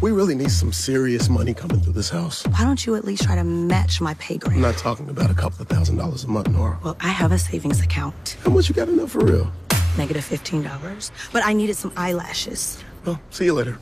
We really need some serious money coming through this house. Why don't you at least try to match my pay grade? I'm not talking about a couple of thousand dollars a month, Nora. Well, I have a savings account. How much you got enough for real? Negative $15. But I needed some eyelashes. Well, see you later.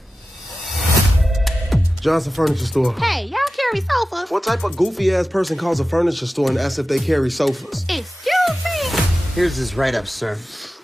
Johnson Furniture Store. Hey, y'all carry sofas? What type of goofy ass person calls a furniture store and asks if they carry sofas? Excuse me? Here's his write up, sir.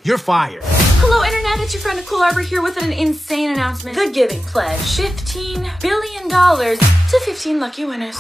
You're fired. Hello, Internet. It's your friend Nicole Arbour here with an insane announcement. The Giving Pledge $15 billion to 15 lucky winners.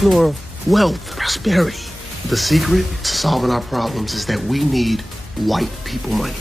Nora, wealth, prosperity. The secret to solving our problems is that we need white people money.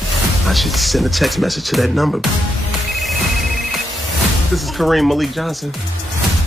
I should send a text message to that number. This is Kareem Malik Johnson.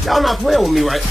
Y'all not playing with me, right?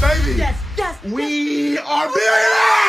Baby, Yes, yes. we are billionaires!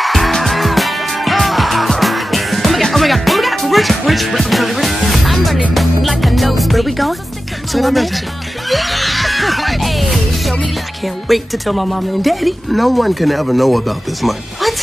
Are we going? To our mansion. Hey, show. I can't wait to tell my mama and daddy. No one can ever know about this money. What?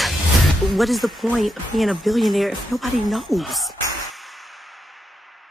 What is the point of being a billionaire if nobody knows?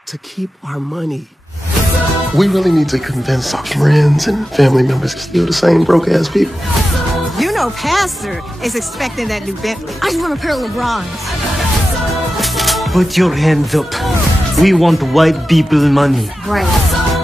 To keep our money. We really need to convince our friends and family members to steal the same broke ass people. You know, Pastor is expecting that new Bentley. I just want a pair of LeBrons. Put your hands up. We want white people money. Right.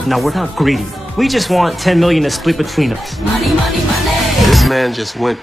Now we're not greedy. We just want 10 million to split between us. Money, money, money. This man just went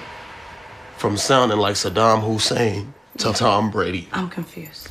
from sounding like Saddam Hussein to Tom Brady. I'm confused.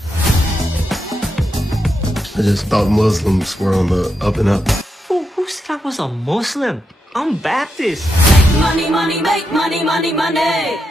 I just thought Muslims were on the up and up. Who, who said I was a Muslim? I'm Baptist. Make Money, money, make money, money, money.